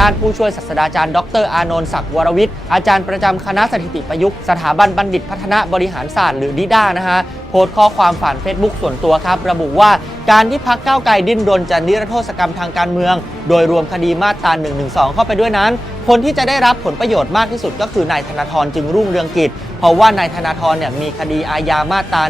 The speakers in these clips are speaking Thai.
ด้านผู้ช่วยศาสตราจารย์ดรอานนท์ศักดิ์วรวิทย์อาจารย์ประจำคณะสถิติประยุกต์สถาบันบัณฑิตพัฒนาบริหารศาสตร์หรือดิด้านะฮะ โพสต์ข้อความผ่าน Facebook ส่วนตัวครับ ระบุว่าการที่พักเก้าไกลดิ้นรนจะนิรโทษกรรมทางการเมือง โดยรวมคดีมาตรา 112 เข้าไปด้วยนั้น คนที่จะได้รับผลประโยชน์มากที่สุดก็คือนายธนาธรจึงรุ่งเรืองกิจ เพราะว่านายธนาธรเนี่ยมีคดีอาญามาตรา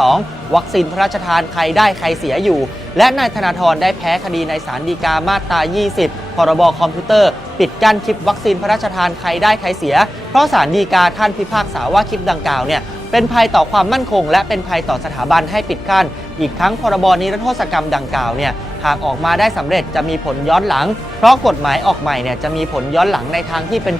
112 วัคซีนพระราชทานใครได้ใครเสียอยู่ และนายธนาธรได้แพ้คดีในศาลฎีกามาตรา 20 พรบคอมพิวเตอร์ ปิดกั้นคลิปวัคซีนพระราชทานใครได้ใครเสีย เพราะศาลฎีกาท่านพิพากษาว่าคลิปดังกล่าวเนี่ย เป็นภัยต่อความมั่นคง และเป็นภัยต่อสถาบันให้ปิดกั้น อีกทั้งพรบนิรโทษกรรมดังกล่าวเนี่ยหากออกมาได้สำเร็จจะมีผลย้อนหลัง เพราะกฎหมายออกใหม่เนี่ยจะมีผลย้อนหลังในทางที่เป็น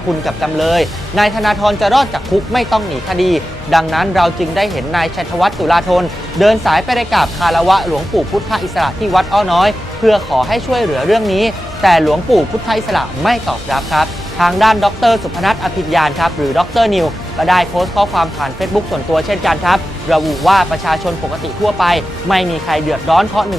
คุณกับจำเลย นายธนาธรจะรอดจากคุกไม่ต้องหนีคดี ดังนั้นเราจึงได้เห็นนายชัยธวัฒน์ตุลาธน เดินสายไปได้กราบคารวะหลวงปู่พุทธอิสระที่วัดอ้อน้อย เพื่อขอให้ช่วยเหลือเรื่องนี้ แต่หลวงปู่พุทธอิสระไม่ตอบรับครับ ทางด้านดร สุพนัทอภิญญาณครับหรือดรนิว ก็ได้โพสต์ข้อความผ่าน Facebook ส่วนตัวเช่นกันครับ ระบุว่าประชาชนปกติทั่วไป ไม่มีใครเดือดร้อนเพราะ1นึ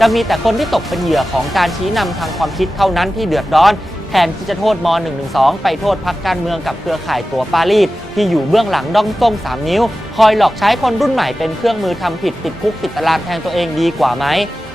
จะมีแต่คนที่ตกเป็นเหยื่อของการชี้นำทางความคิดเท่านั้นที่เดือดร้อนแทนที่จะโทษม .112 ไปโทษพักการเมืองกับเครือข่ายตัวปารีสที่อยู่เบื้องหลังด้อมส้ม3 นิ้ว คอยหลอกใช้คนรุ่นใหม่เป็นเครื่องมือทำผิดติดคุกติดตารางแทงตัวเองดีกว่าไหม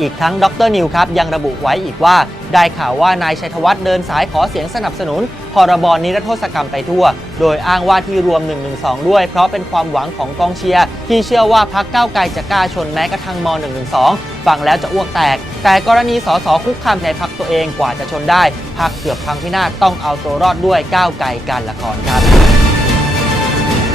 อีกทั้งดรนิวครับยังระบุไว้อีกว่า ได้ข่าวว่านายชัยธวัฒน์เดินสายขอเสียงสนับสนุน พรบนิรโทษกรรมไปทั่ว โดยอ้างว่าที่รวม 112 ด้วย เพราะเป็นความหวังของกองเชียร์ ที่เชื่อว่าพักก้าวไกลจะกล้าชนแม้กระทั่งม .112 ฟังแล้วจะอ้วกแตก แต่กรณีสสคุกคามในพักตัวเองกว่าจะชนได้พักเกือบพังพินาศต้องเอาตัวรอดด้วยก้าวไกลการละครครับ